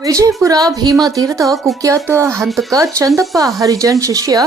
ವಿಜಯಪುರ ಭೀಮಾ ತೀರದ ಕುಖ್ಯಾತ ಹಂತಕ ಚಂದಪ್ಪ ಹರಿಜನ್ ಶಿಷ್ಯ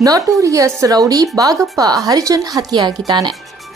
ನಾಟೋರಿಯಸ್ ರೌಡಿ ಬಾಗಪ್ಪ ಹರಿಜನ್ ಹತ್ಯೆಯಾಗಿದ್ದಾನೆ.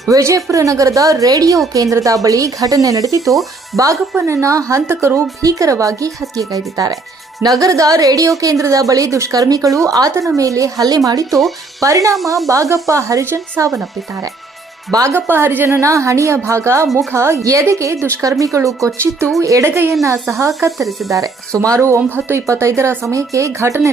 ವಿಜಯಪುರ ನಗರದ ರೇಡಿಯೋ ಕೇಂದ್ರದ ಬಳಿ ಘಟನೆ ನಡೆದಿದ್ದು, ಬಾಗಪ್ಪನನ್ನ ಹಂತಕರು ಭೀಕರವಾಗಿ ಹತ್ಯೆಗೈದಿದ್ದಾರೆ. ನಗರದ ರೇಡಿಯೋ ಕೇಂದ್ರದ ಬಳಿ ದುಷ್ಕರ್ಮಿಗಳು ಆತನ ಮೇಲೆ ಹಲ್ಲೆ ಮಾಡಿದ್ದು, ಪರಿಣಾಮ ಬಾಗಪ್ಪ ಹರಿಜನ್ ಸಾವನ್ನಪ್ಪಿದ್ದಾರೆ. ಬಾಗಪ್ಪ ಹರಿಜನನ ಹಣಿಯ ಭಾಗ ಮುಖ ಎದೆಗೆ ದುಷ್ಕರ್ಮಿಗಳು ಕೊಚ್ಚಿತ್ತು ಎಡಗೈಯನ್ನ ಸಹ ಕತ್ತರಿಸಿದ್ದಾರೆ. ಸುಮಾರು ಒಂಬತ್ತು ಇಪ್ಪತ್ತೈದರ ಸಮಯಕ್ಕೆ ಘಟನೆ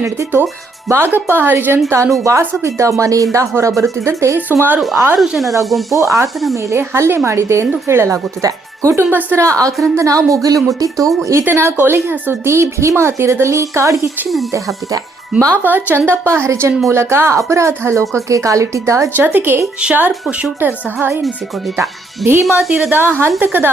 ನಡೆದಿತ್ತು ಬಾಗಪ್ಪ ಹರಿಜನ್ ತಾನು ವಾಸವಿದ್ದ ಮನೆಯಿಂದ ಹೊರಬರುತ್ತಿದ್ದಂತೆ ಸುಮಾರು ಆರು ಜನರ ಗುಂಪು ಆತನ ಮೇಲೆ ಹಲ್ಲೆ ಮಾಡಿದೆ ಎಂದು ಹೇಳಲಾಗುತ್ತಿದೆ. ಕುಟುಂಬಸ್ಥರ ಆಕ್ರಂದನ ಮುಗಿಲು ಮುಟ್ಟಿತ್ತು. ಈತನ ಕೊಲೆಯ ಸುದ್ದಿ ಭೀಮಾ ತೀರದಲ್ಲಿ ಕಾಡ್ಗಿಚ್ಚಿನಂತೆ ಹಬ್ಬಿದೆ. ಮಾವ ಚಂದಪ್ಪ ಹರಿಜನ್ ಮೂಲಕ ಅಪರಾಧ ಲೋಕಕ್ಕೆ ಕಾಲಿಟ್ಟಿದ್ದ ಜತೆಗೆ ಶಾರ್ಪ್ ಶೂಟರ್ ಸಹ ಎನಿಸಿಕೊಂಡಿದ್ದ. ಭೀಮಾ ತೀರದ ಹಂತಕದ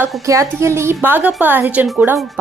ಕುಖ್ಯಾತಿಯಲ್ಲಿ ಬಾಗಪ್ಪ ಹರಿಜನ್ ಕೂಡ ಒಬ್ಬ.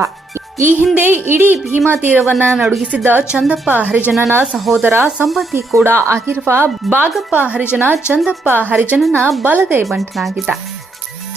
ಈ ಹಿಂದೆ ಇಡೀ ಭೀಮಾ ತೀರವನ್ನ ನಡುಗಿಸಿದ್ದ ಚಂದಪ್ಪ ಹರಿಜನನ ಸಹೋದರ ಸಂಬಂಧಿ ಕೂಡ ಆಗಿರುವ ಬಾಗಪ್ಪ ಹರಿಜನ ಚಂದಪ್ಪ ಹರಿಜನನ ಬಲಗೈ ಬಂಟನಾಗಿದ್ದ.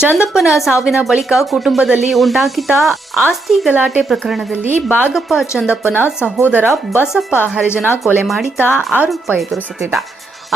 ಚಂದಪ್ಪನ ಸಾವಿನ ಬಳಿಕ ಕುಟುಂಬದಲ್ಲಿ ಉಂಟಾಗಿದ್ದ ಆಸ್ತಿ ಗಲಾಟೆ ಪ್ರಕರಣದಲ್ಲಿ ಬಾಗಪ್ಪ ಚಂದಪ್ಪನ ಸಹೋದರ ಬಸಪ್ಪ ಹರಿಜನ ಕೊಲೆ ಮಾಡಿದ್ದ ಆರೋಪ ಎದುರಿಸುತ್ತಿದ್ದ.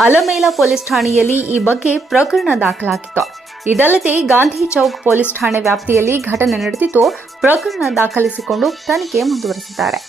ಅಲಮೇಲ ಪೊಲೀಸ್ ಠಾಣೆಯಲ್ಲಿ ಈ ಬಗ್ಗೆ ಪ್ರಕರಣ ದಾಖಲಾಗಿತ್ತು. ಇದಲ್ಲದೆ ಗಾಂಧಿ ಚೌಕ್ ಪೊಲೀಸ್ ಠಾಣೆ ವ್ಯಾಪ್ತಿಯಲ್ಲಿ ಘಟನೆ ನಡೆದಿದ್ದು ಪ್ರಕರಣ ದಾಖಲಿಸಿಕೊಂಡು ತನಿಖೆ ಮುಂದುವರೆಸಿದ್ದಾರೆ.